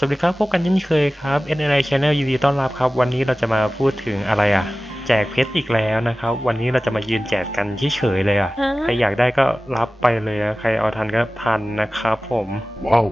สวัสดีครับพบกันเช่นเคยครับ NNI Channel ยินดีต้อนรับครับ วันนี้เราจะมาพูดถึงอะไรอะ แจกเพชรอีกแล้วนะครับ วันนี้เราจะมายืนแจกกันเฉยๆเลยอะฮะใครอยากได้ก็รับไปเลยอะใครเอาทันก็ทันนะครับผมว้าว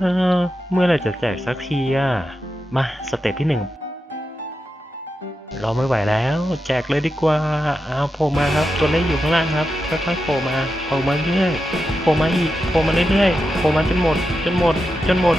เออเมื่อไหรจะแจกสักทีอะ มาสเต็ปที่หนึ่ง เราไม่ไหวแล้ว แจกเลยดีกว่าเอาโผล่มาครับตัวเลขอยู่ข้างล่างครับค่อยๆโผล่มาโผล่มาเรื่อยโผล่มาอีกโผล่มาเรื่อยๆโผล่มาจนหมด จนหมด จนหมด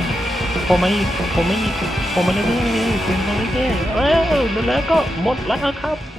โผล่มาอีกโผล่มาอีกโผล่มาเรื่อยๆโผล่มาเรื่อยๆเอ้วแล้วก็หมดแล้วครับ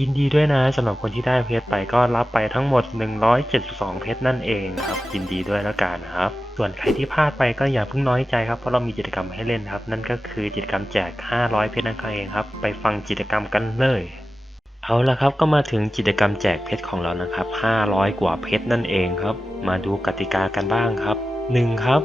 ยินดีด้วยนะสำหรับคนที่ได้เพชรไปก็รับไปทั้งหมด 172 เพชรนั่นเองครับ ยินดีด้วยแล้วกันครับ ส่วนใครที่พลาดไปก็อย่าเพิ่งน้อยใจครับเพราะเรามีกิจกรรมให้เล่นครับ นั่นก็คือกิจกรรมแจก 500 เพชรนั่นเองครับ ไปฟังกิจกรรมกันเลยเอาละครับก็มาถึงกิจกรรมแจกเพชรของเรานะครับ 500 กว่าเพชรนั่นเองครับ มาดูกติกากันบ้างครับ 1 ครับ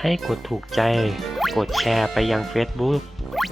ให้กดถูกใจ กดแชร์ไปยัง Facebook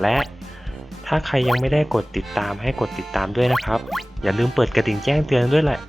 และ ถ้าใครยังไม่ได้กดติดตามให้กดติดตามด้วยนะครับ อย่าลืมเปิดกระดิ่งแจ้งเตือนด้วยแหละ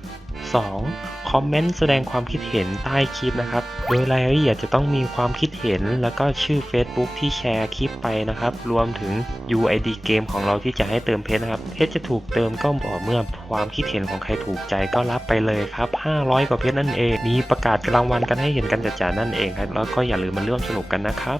2. คอมเมนต์แสดงความคิดเห็นใต้คลิปนะครับ โดยรายละเอียดจะต้องมีความคิดเห็น แล้วก็ชื่อ Facebook ที่แชร์คลิปไปนะครับ รวมถึง UID เกมของเราที่จะให้เติมเพชรนะครับ เพชรจะถูกเติมก็ต่อเมื่อความคิดเห็นของใครถูกใจก็รับไปเลยครับ 500 กว่าเพชรนั่นเอง มีประกาศรางวัลกันให้เห็นกันจัดๆนั่นเองครับ แล้วก็อย่าลืมมาร่วมสนุกกันนะครับ